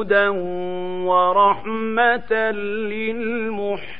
هدى ورحمة للمحسنين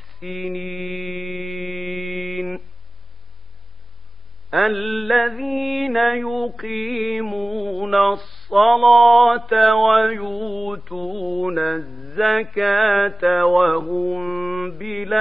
الذين يقيمون الصلاة ويؤتون الزكاة وهم بالآخرة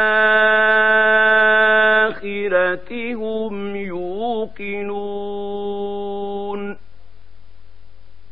هم يوقنون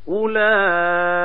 أولئك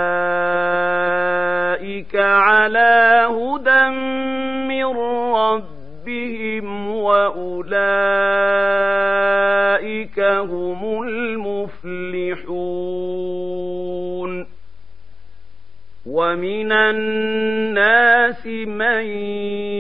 ومن الناس من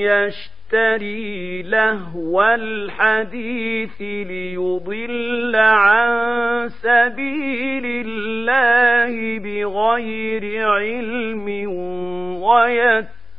يشتري لهو الحديث ليضل عن سبيل الله بغير علم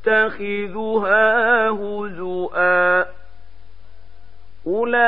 ويتخذها هزؤا. أولئك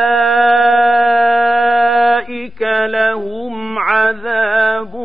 لهم عذاب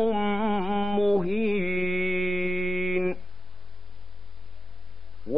مهين.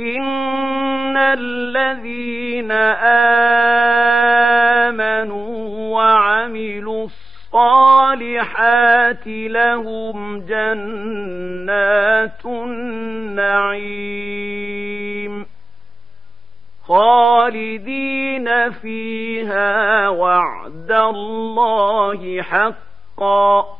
إن الذين آمنوا وعملوا الصالحات لهم جنات النعيم خالدين فيها وعد الله حقا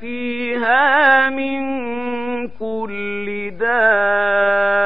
فيها من كل دابة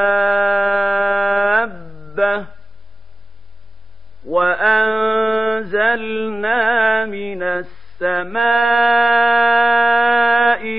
وأنزلنا من السماء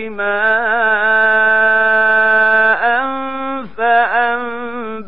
ماء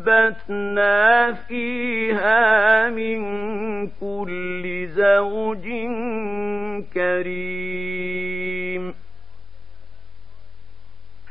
فأنبتنا فيها من كل زوج كريم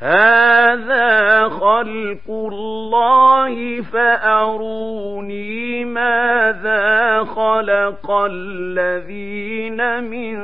هذا خلق الله فأروني ماذا خلق الذين من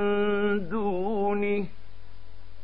دونه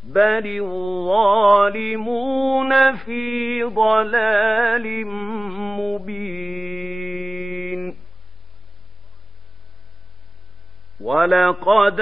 بل الظالمون في ضلال مبين ولقد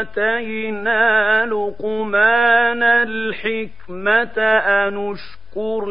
آتينا لقمان الحكمة أن اشكر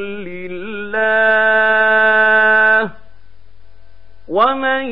لله ومن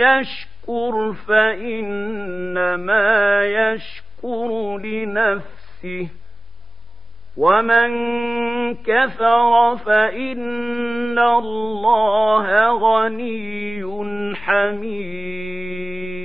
يشكر فإنما يشكر لنفسه ومن كفر فإن الله غني حميد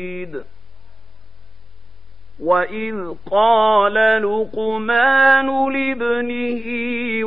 وإذ قال لقمان لابنه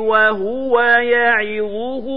وهو يعظه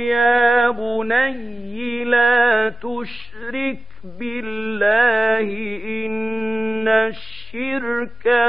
يا بني لا تشرك بالله إن الشرك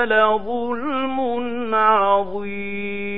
لظلم عظيم.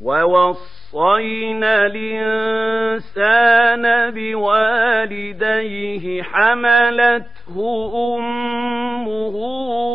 ووصينا الإنسان بوالديه حملته أمه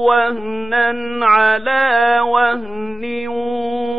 وهنا على وهن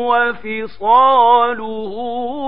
وفصاله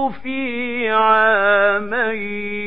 في عامين.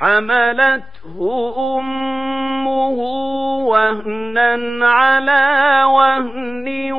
حملته أمه وهنا على وهن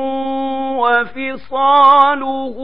وفصاله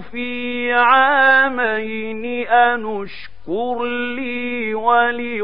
في عامين أنشكر لي ولوالديك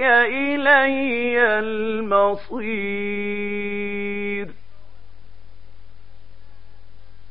إلي المصير.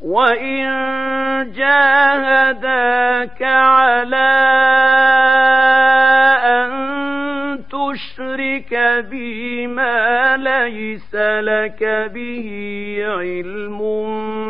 وإن جاهداك على أن تشرك بي ما ليس لك به علم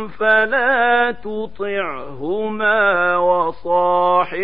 فلا تطعهما وصاحبهما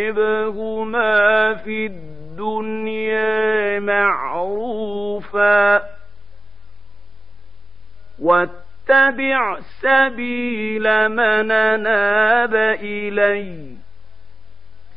في الدنيا معروفا واتبع سبيل من ناب إلي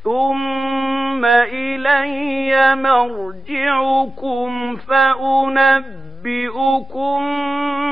ثم إلي مرجعكم فأنبئكم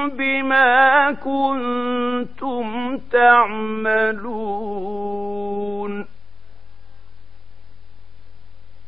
بما كنتم تعملون.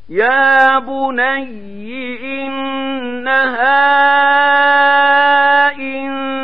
يا بني إنها إن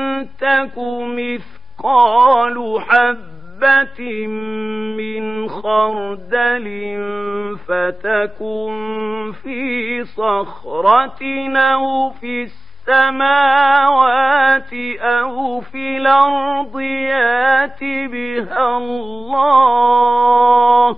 تك مثقال حبة من خردل فتكن في صخرة أو في السماوات أو في الأرض يات بها الله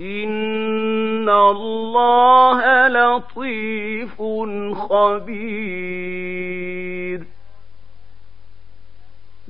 إن الله لطيف خبير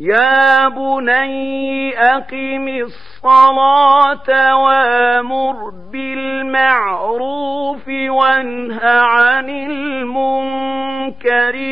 يا بني أقم الصلاة وامر بالمعروف وانه عن المنكر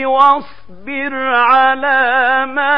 واصبر على ما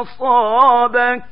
أصابك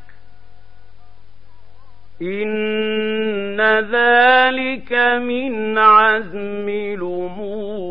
إن ذلك من عزم الأمور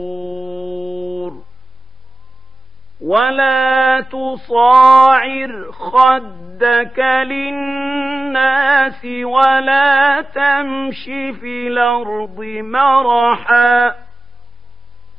ولا تصاعر خدك للناس ولا تمش في الأرض مرحا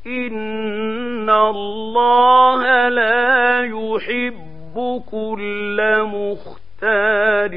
إن الله لا يحب كل مختار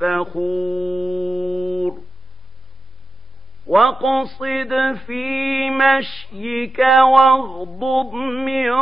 فخور واقصد في مشيك واغضض من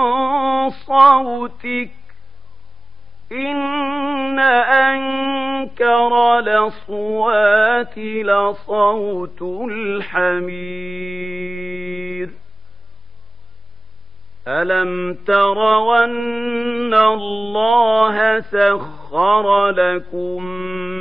صوتك إن أنكر الأصوات لصوت الحمير ألم تروا أن الله سخر لكم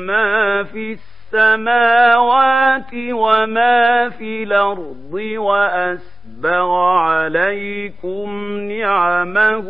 ما في السماوات وما في الأرض وأسبغ عليكم نعمه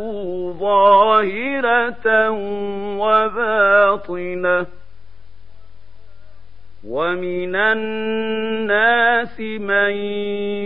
ظاهرة وباطنة ومن الناس من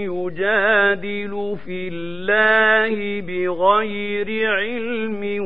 يجادل في الله بغير علم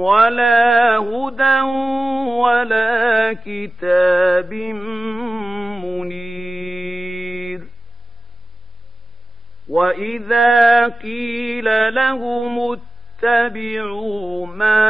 ولا هدى ولا كتاب منير واذا قيل لهم اتبعوا ما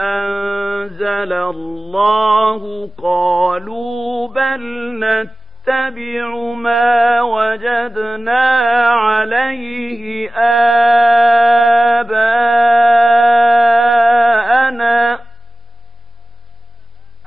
أنزل الله قالوا بل نتبع ما وجدنا عليه آباءنا.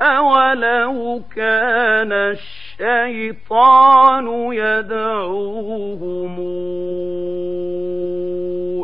أولو كان الشيطان يدعوهم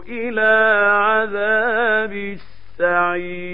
إلى عذاب السعير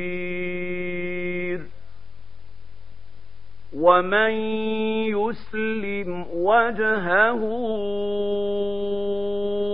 ومن يسلم وجهه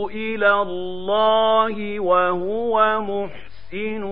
إلى الله وهو محسن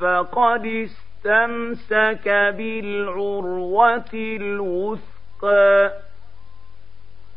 فقد استمسك بالعروة الوثقى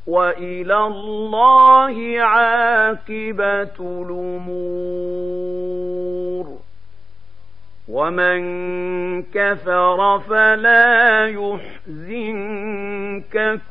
وإلى الله عاقبة الأمور ومن كفر فلا يحزنك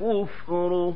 كفره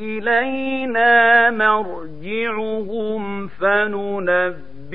إلينا مرجعهم فننبئهم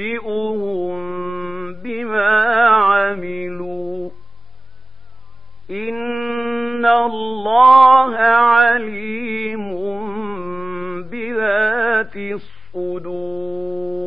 بما عملوا إن الله عليم بذات الصدور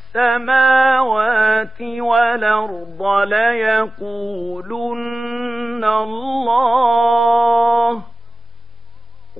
والأرض ليقولن الله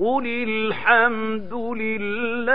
قل الحمد لله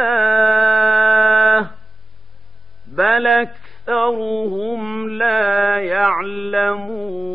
بل أكثرهم لا يعلمون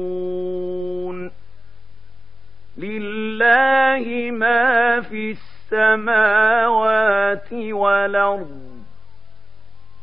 لله ما في السماوات والأرض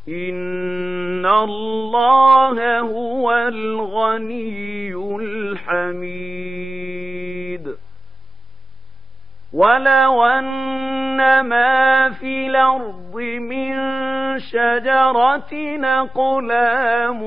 إن الله هو الغني الحميد ولو أن ما في الأرض من شجرة أقلام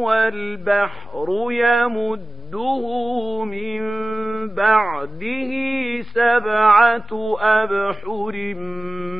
والبحر يمده من بعده سبعة أبحر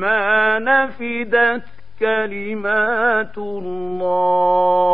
ما نفدت كلمات الله.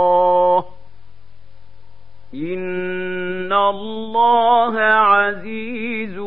إن الله عزيز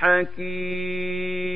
حكيم.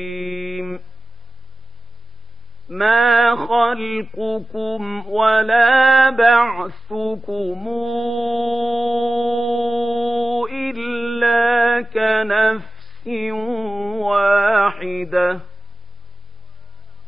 ما خلقكم ولا بعثكم إلا كنفس واحدة.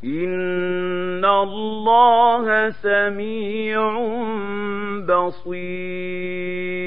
إن الله سميع بصير.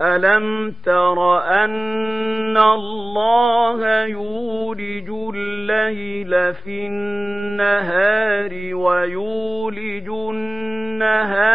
ألم تر أن الله يولج الليل في النهار ويولج النهار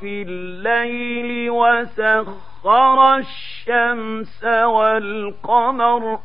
في الليل وسخر الشمس والقمر ۖ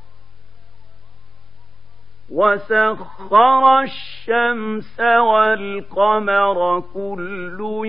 وسخر الشمس والقمر كل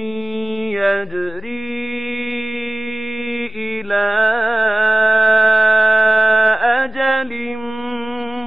يجري إلى أجل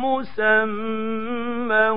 مسمى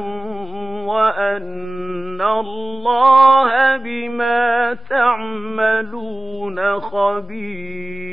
وأن الله بما تعملون خبير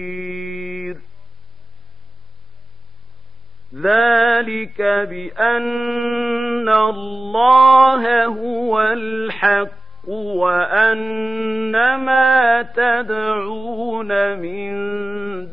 ذلك بأن الله هو الحق وأن ما تدعون من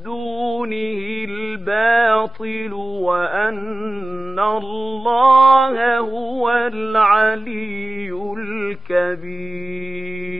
دونه الباطل وأن الله هو العلي الكبير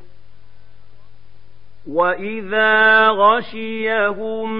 وإذا غشيهم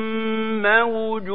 موج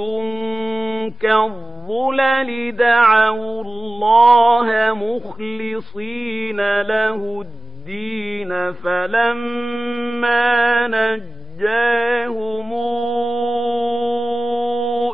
كالظلل دعوا الله مخلصين له الدين فلما نجاهم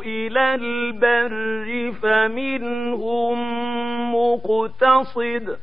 إلى البر فمنهم مقتصد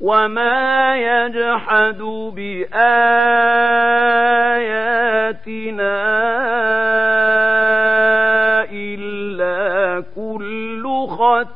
وما يجحد بآياتنا إلا كل ختار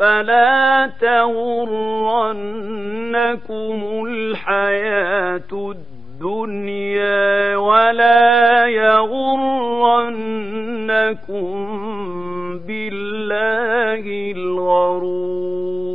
فلا تغرنكم الحياة الدنيا ولا يغرنكم بالله الغرور.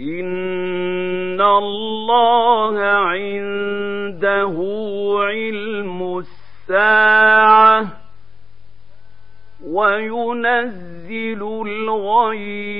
إن الله عنده علم الساعة وينزل الغيث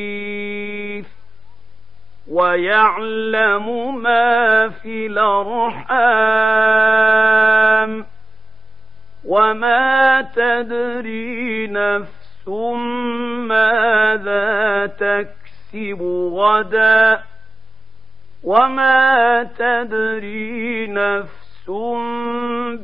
ويعلم ما في الأرحام وما تدري نفس ماذا تكسب غدا وما تدري نفس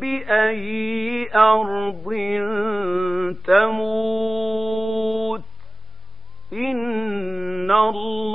بأي أرض تموت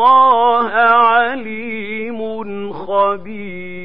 الله عليم خبير.